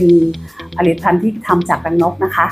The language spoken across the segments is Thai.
เป็นผลิตภัณฑ์ที่ทำจากรังนกนะคะ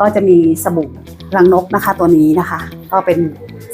ก็จะมีสบู่รังนกนะคะ ตัวนี้นะคะ ก็เป็น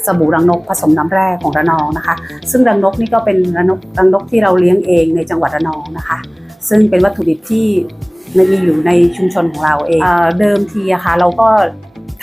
สบู่รังนกผสมน้ำแร่ของระนองนะคะ ซึ่งรังนกนี่ก็เป็นรังนกรังนกที่เราเลี้ยงเองในจังหวัดระนองนะคะ ซึ่งเป็นวัตถุดิบที่มีอยู่ในชุมชนของเราเองเอเดิมทีอะค่ะเราก็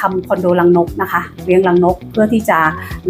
ทำคอนโดรังนกนะคะเลี้ยงรังนกเพื่อที่จะ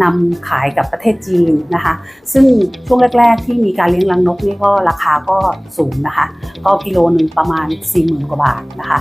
นำขายกับประเทศจีนนะคะ ซึ่งช่วงแรก ๆ ที่มีการเลี้ยงรังนกนี่ก็ราคาก็สูงนะคะ ก็กิโลหนึ่งประมาณ 4 0,000 กว่าบาทนะคะ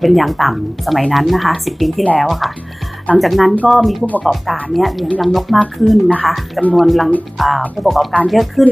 เป็นอย่างต่ำสมัยนั้นนะคะ 10 ปีที่แล้วอะค่ะ หลังจากนั้นก็มีผู้ประกอบการเนี่ยเลี้ยงรังนกมากขึ้นนะคะจำนวนรังผู้ประกอบการเยอะขึ้น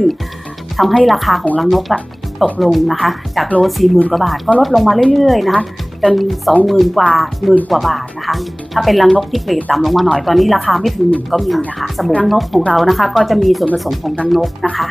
ทำให้ราคาของรังนกอะ ตกลงนะคะ จากโล4 0,000กว่าบาทก็ลดลงมาเรื่อยๆนะคะจน20,000กว่าหมื่นกว่าบาทนะคะ ถ้าเป็นรังนกที่เกรดต่ำลงมาหน่อยตอนนี้ราคาไม่ถึงหมื่นก็มีนะคะสบู่รังนกของเรานะคะ ก็จะมีส่วนผสมของรังนกนะคะ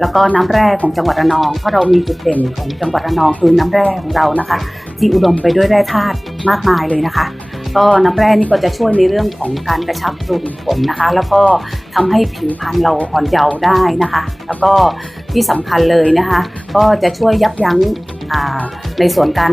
แล้วก็น้ำแร่ของจังหวัดระนอง เพราะเรามีจุดเด่นของจังหวัดระนองคือน้ำแร่ของเรานะคะ ที่อุดมไปด้วยแร่ธาตุมากมายเลยนะคะ ก็น้ำแร่นี่ก็จะช่วยในเรื่องของการกระชับรูขุมขนนะคะ แล้วก็ทำให้ผิวพรรณเราอ่อนเยาว์ได้นะคะ แล้วก็ที่สำคัญเลยนะคะ ก็จะช่วยยับยั้งในส่วนการ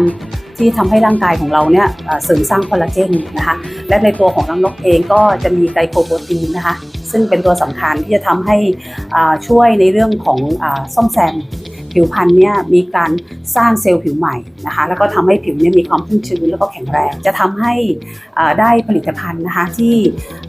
ที่ทำให้ร่างกายของเราเนี่ยเสริมสร้างคอลลาเจนนะคะ และในตัวของรังนกเองก็จะมีไกลโคโปรตีนนะคะ ซึ่งเป็นตัวสำคัญที่จะทำให้ช่วยในเรื่องของอซ่อมแซม ผิวพรรณเนี่ยมีการสร้างเซลล์ผิวใหม่นะคะแล้วก็ทำให้ผิวเนี่ยมีความชุ่มชื้นแล้วก็แข็งแรง จะทำให้อ่าได้ผลิตภัณฑ์นะคะที่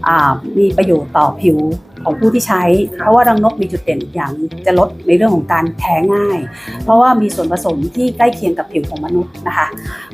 อ่ามีประโยชน์ต่อผิวของผู้ที่ใช้ เพราะว่ารังนกมีจุดเด่นอีกอย่างจะลดในเรื่องของการแพ้ง่าย เพราะว่ามีส่วนผสมที่ใกล้เคียงกับผิวของมนุษย์นะคะ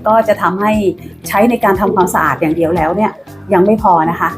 ก็จะทำให้ใช้ในการทำความสะอาดอย่างเดียวแล้วเนี่ยยังไม่พอนะคะ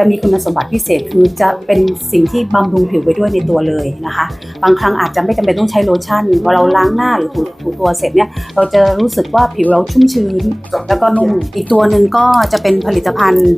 จะมีคุณสมบัติพิเศษคือจะเป็นสิ่งที่บำรุงผิวไปด้วยในตัวเลยนะคะ บางครั้งอาจจะไม่จำเป็นต้องใช้โลชั่นเวลาเราล้างหน้าหรือถูถูตัวเสร็จเนี่ยเราจะรู้สึกว่าผิวเราชุ่มชื้น แล้วก็นุ่มอีกตัวหนึ่งก็จะเป็นผลิตภัณฑ์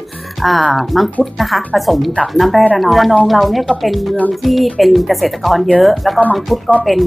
มังคุดนะคะ ผสมกับน้ำแร่ระนองระนองเราเนี่ยก็เป็นเมืองที่เป็นเกษตรกรเยอะ แล้วก็มังคุดก็เป็น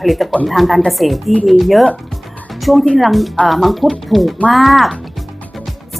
ผลิตผลทางการเกษตรที่มีเยอะช่วงที่มังคุดถูกมาก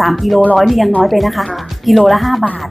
3กิโลร้อยนี่ยังน้อยไปนะคะ กิโลละ 5 บาท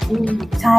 ใช่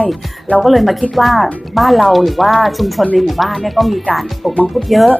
เราก็เลยมาคิดว่าบ้านเราหรือว่าชุมชนในหมู่บ้านเนี่ยก็มีการปลูกมังคุดเยอะ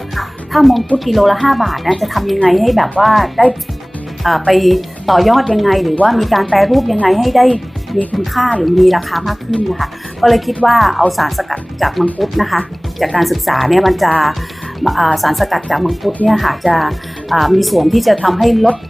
ถ้ามังคุดกิโลละ 5 บาทนะจะทำยังไงให้แบบว่าได้อ่าไปต่อยอดยังไง หรือว่ามีการแปรรูปยังไงให้ได้มีคุณค่าหรือมีราคามากขึ้นนะคะ ก็เลยคิดว่าเอาสารสกัดจากมังคุดนะคะ จากการศึกษาเนี่ยมันจะอ่าสารสกัดจากมังคุดเนี่ยค่ะจะอ่ามีส่วนที่จะทำให้ลดอ่า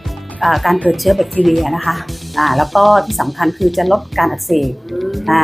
การเกิดเชื้อแบคทีเรียนะคะอ่าแล้วก็ที่สำคัญคือจะลดการอักเสบอ่า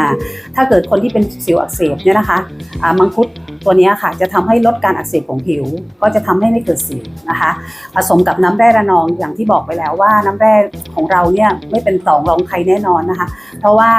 ถ้าเกิดคนที่เป็นสิวอักเสบเนี่ยนะคะอ่ามังคุดตัวนี้ค่ะจะทำให้ลดการอักเสบของผิว ก็จะทำให้ไม่เกิดสิวนะคะผสมกับน้ำแร่ระนองอย่างที่บอกไปแล้วว่าน้ำแร่ของเราเนี่ยไม่เป็นสองรองใครแน่นอนนะคะ เพราะว่า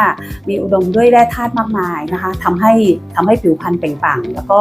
มีอุดมด้วยแร่ธาตุมากมายนะคะทำให้ทำให้ผิวพรรณเปล่งปลั่งแล้วก็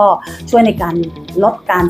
ช่วยในการลดการ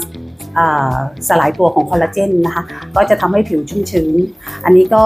สลายตัวของคอลลาเจนนะคะก็จะทำให้ผิวชุ่มชื้น อันนี้ก็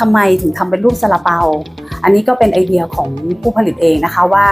ทำไมถึงทำเป็นรูปซาลาเปา อันนี้ก็เป็นไอเดียของผู้ผลิตเองนะคะว่า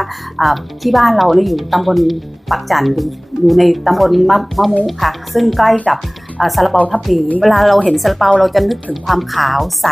ที่บ้านเราเนี่ยอยู่ตำบลปักจันทร์อยู่อในตำบลมะมะมุค่ะ ซึ่งใกล้กับซาลาเปาทับหลีเวลาเราเห็นซาลาเปาเราจะนึกถึงความขาวใส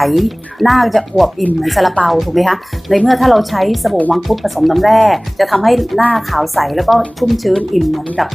หน้าจะอวบอิ่มเหมือนซาลาเปาถูกไหมคะในเมื่อถ้าเราใช้สบู่มังคุดผสมน้ำแร่ จะทำให้หน้าขาวใสแล้วก็ชุ่มชื้นอิ่มเหมือนกับ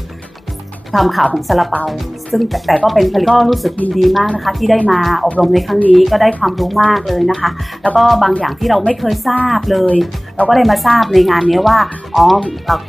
ความขาวของซาลาเปา ซึ่งแต่แต่ก็เป็นผลิตก็รู้สึกยินดีมากนะคะ ที่ได้มาอบรมในครั้งนี้ก็ได้ความรู้มากเลยนะคะ แล้วก็บางอย่างที่เราไม่เคยทราบเลย เราก็ได้มาทราบในงานนี้ว่าอ๋อ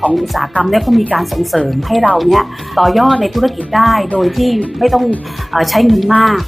ของอุตสาหกรรมเนี่ยเขามีการส่งเสริมให้เราเนี่ยต่อยอดในธุรกิจได้โดยที่ไม่ต้องอใช้เงินมาก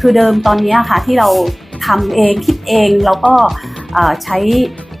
คือเดิมตอนนี้ค่ะที่เราทำเองคิดเองแล้วก็ใช้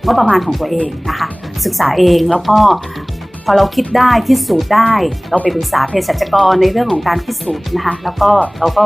งบประมาณของตัวเองนะคะศึกษาเองแล้วก็ พอเราคิดได้พิดสูจน์ได้ เราไปปรึกษาเภสัชกรในเรื่องของการพิดสูจน์นะคะแล้วก็เราก็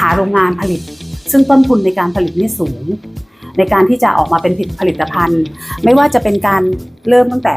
หาโรงงานผลิต ซึ่งต้นทุนในการผลิตนี่สูง ในการที่จะออกมาเป็นผลิตภัณฑ์ ไม่ว่าจะเป็นการเริ่มตั้งแต่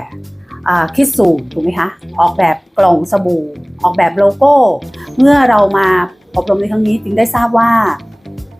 คิดสูตรถูกไหมคะออกแบบกล่องสบู่ ออกแบบโลโก้ เมื่อเรามาอบรมในครั้งนี้จึงได้ทราบว่า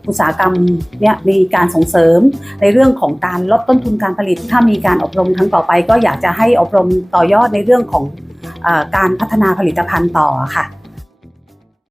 อุตสาหกรรมเนี่ยมีการส่งเสริมในเรื่องของการลดต้นทุนการผลิต ถ้ามีการอบรมครั้งต่อไป ก็อยากจะให้อบรมต่อยอดในเรื่องของอการพัฒนาผลิตภัณฑ์ต่อค่ะ